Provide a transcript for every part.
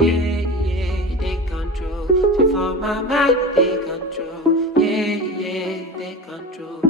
Yeah, yeah, they control. My mind, they control. Yeah, yeah, they control.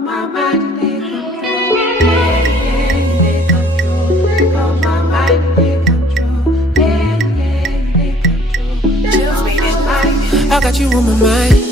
My mind, they control. Yeah, yeah, they control. My mind, they control. Yeah, yeah, they control. It mine. I got you on my mind.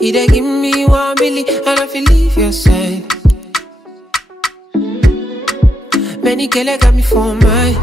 You dey give me one billy and I feel leave your side. Many girl got me for mine.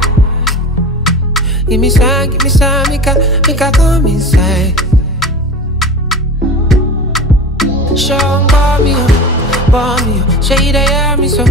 Give me some, give me some, make I, make I come inside. Show Show 'em call me up, call me up. Say they hear me so,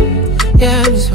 hear me so.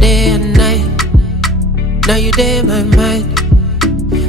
Day and night, now you day my mind.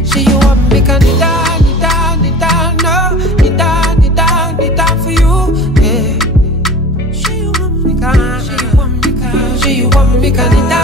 See you want me, make I need down, need down, need down, no, need down, need down, need down for you, yeah. See you want me, can, see you want me, can, see you want me, can, need down,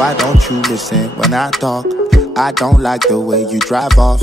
Why don't you listen when I talk? I don't like the way you drive off.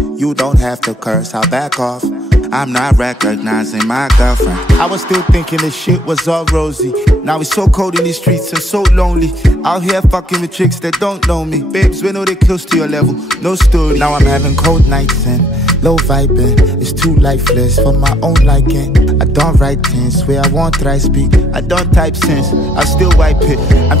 You don't have to curse, I'll back off. I'm not recognizing my girlfriend. I was still thinking this shit was all rosy. Now it's so cold in these streets and so lonely. Out here fucking with chicks that don't know me. Babes, we know they close to your level. No story. Now I'm having cold nights and low vibing. It's too lifeless for my own liking. I don't write things where I want I speak. I don't type sense. I still wipe it. I'm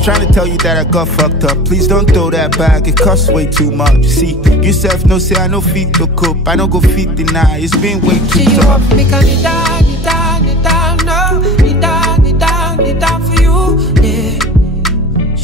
trying to tell you that I got fucked up. Please don't throw that back. It costs way too much. See, yourself no say I no feet to cope. I don't go feet deny. It's been way too See you tough. want me, can down, need down, need down, no, need down, need down, need down for you, yeah.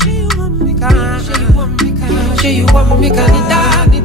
You want me, can, you want me, can, you want me, can down,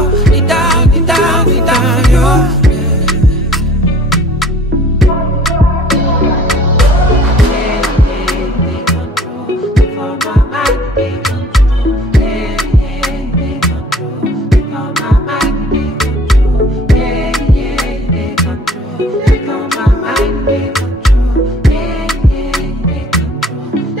They come my mind, they control. Yeah, yeah, they control.